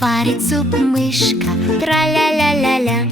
Варить суп мышка, тра-ля-ля-ля-ля.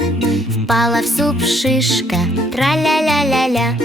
Впала в суп шишка, тра-ля-ля-ля-ля.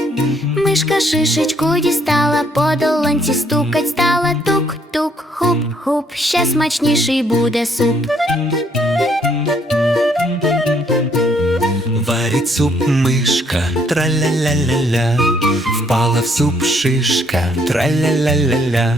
Мышка шишечку дістала, по долонці стукать стала. Тук-тук, хуп-хуп, ще смачніший буде суп. Варить суп мишка, траля-ля-ля-ля, впала в суп шишка, траля-ля-ля-ля.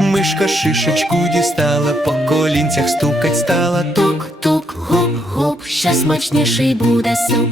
Мишка шишечку дістала, по колінцях стукать стала. Тук. Тук-тук, хуп-хуп, ще смачніший буде суп.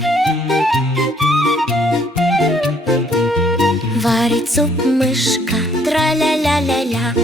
Варить суп мишка, траля-ля-ля-ля.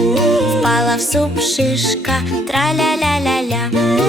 Впала в суп шишка, траля-ля-ля-ля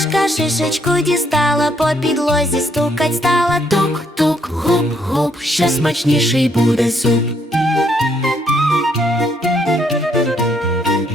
Мишка шишечку дістала, по підлозі стукать стала. Тук-тук, хуп-хуп, ще смачніший буде суп.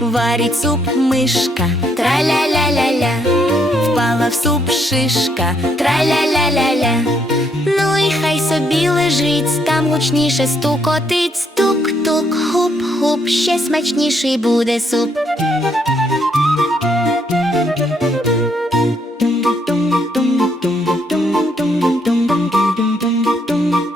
Варить суп мишка, траля-ля-ля-ля. Впала в суп шишка, траля-ля-ля-ля. Ну і хай собі лежить, там гучніше стукотить. Стук-тук, хуп-хуп, ще смачніший буде суп